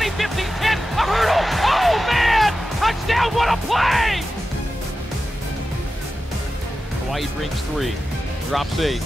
20, 15, 10, a hurdle. Oh, man! Touchdown, what a play! Hawaii brings three, drops eight.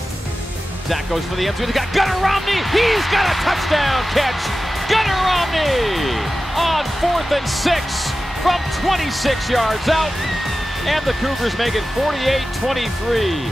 Zach goes for the end zone. He's got Gunnar Romney. He's got a touchdown catch. Gunnar Romney on fourth and six from 26 yards out. And the Cougars make it 48-23.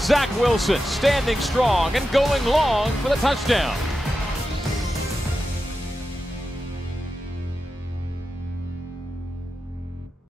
Zach Wilson standing strong and going long for the touchdown.